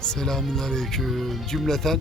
Selamünaleyküm. Cümleten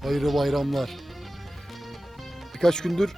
hayırlı bayramlar. Birkaç gündür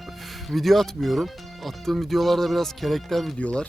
video atmıyorum. Attığım videolarda biraz kerekten videolar.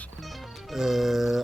Ee,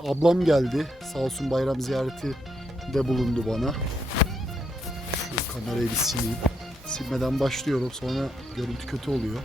ablam geldi. Sağ olsun bayram ziyareti de bulundu bana. Şu kamerayı bir sileyim. Silmeden başlıyorum. Sonra görüntü kötü oluyor.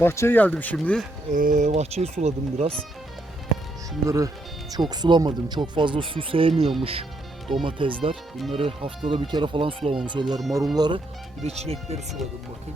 Bahçeye geldim şimdi. Ee, bahçeyi suladım biraz. Şunları çok sulamadım. Çok fazla su sevmiyormuş domatesler. Bunları haftada bir kere falan sulamamı söylüyorlar. Marulları bir de çilekleri suladım bakın.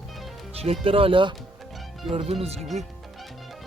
Çilekler hala gördüğünüz gibi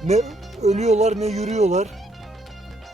ne ölüyorlar ne yürüyorlar.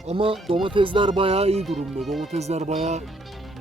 Ama domatesler bayağı iyi durumda. Domatesler bayağı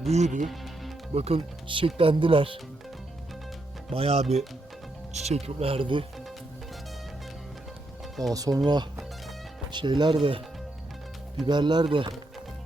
büyüdü. Bakın çiçeklendiler. Bayağı bir çiçek verdi. Daha sonra şeyler de biberler de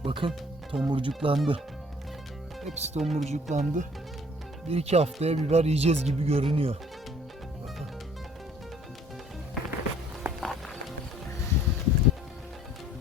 bakın tomurcuklandı. Hepsi tomurcuklandı. Bir iki haftaya biber yiyeceğiz gibi görünüyor.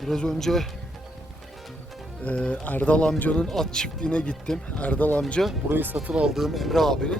Biraz önce e, Erdal amcanın at çiftliğine gittim. Erdal amca burayı satın aldığım Emre abinin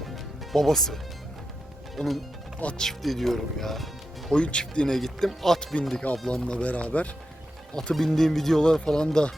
babası. Onun at çiftliği diyorum ya. Koyun çiftliğine gittim. At bindik ablamla beraber. Atı bindiğim videolar falan da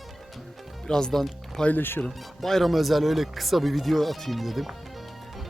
birazdan paylaşırım. Bayram özel öyle kısa bir video atayım dedim.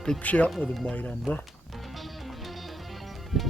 Pek bir şey yapmadım bayramda.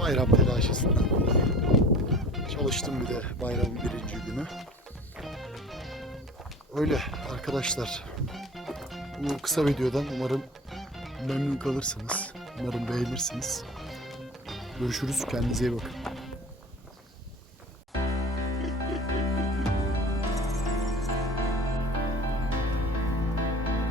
Bayram telaşesinden dolayı. Çalıştım bir de bayramın birinci günü. Öyle arkadaşlar. Bu kısa videodan umarım memnun kalırsınız. Umarım beğenirsiniz. Görüşürüz. Kendinize iyi bakın.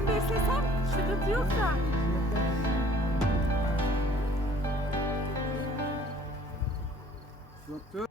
Ben beslesem sıkıntı yok da. Bak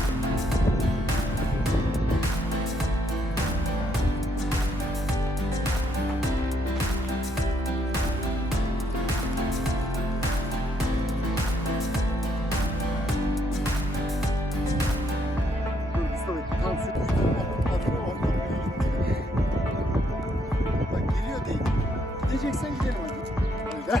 Gideceksen gidelim hadi. Heh,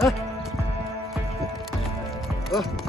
heh. Heh.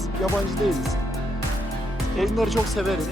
Biz yabancı değiliz. Koyunları çok severiz.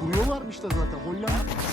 Kuruyorlarmış da zaten Hollanda.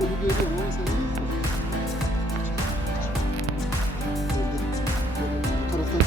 Bu taraftan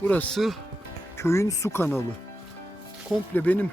Burası köyün su kanalı. Komple benim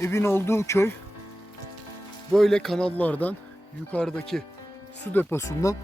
evin olduğu köy böyle kanallardan yukarıdaki su deposundan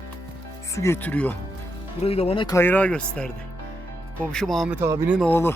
su getiriyor. Burayı da bana Kayra gösterdi. Komşum Ahmet abinin oğlu.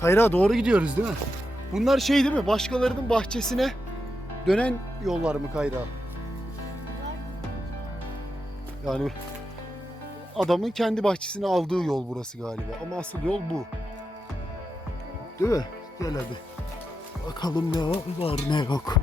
Kayra doğru gidiyoruz değil mi? Bunlar şey değil mi? Başkalarının bahçesine dönen yollar mı Kayra? Yani adamın kendi bahçesine aldığı yol burası galiba. Ama asıl yol bu. Değil mi? Gel hadi. Bakalım ne var ne yok.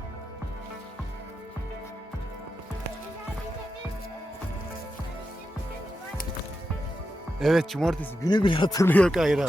Evet cumartesi günü bile hatırlıyor Kayra.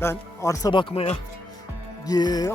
Ben arsa bakmaya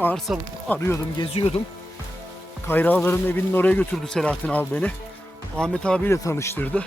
arsa arıyordum, geziyordum. Kayraların evinin oraya götürdü Selahattin abi beni. Ahmet abiyle tanıştırdı.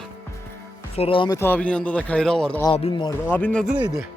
Sonra Ahmet abinin yanında da Kayra vardı, abim vardı. Abinin adı neydi?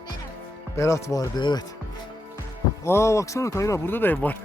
Berat vardı evet. Aa baksana Kayra burada da ev var.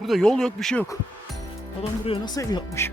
Burada yol yok bir şey yok. Adam buraya nasıl ev yapmış?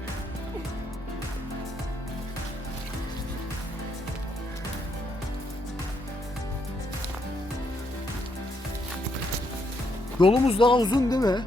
Yolumuz daha uzun değil mi?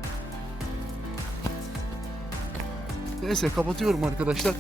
Neyse kapatıyorum arkadaşlar.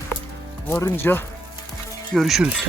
Varınca görüşürüz.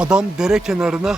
Adam dere kenarına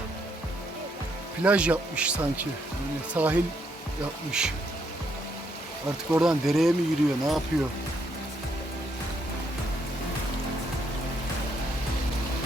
plaj yapmış sanki. Yani sahil yapmış. Artık oradan dereye mi giriyor, ne yapıyor?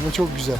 Ama çok güzel.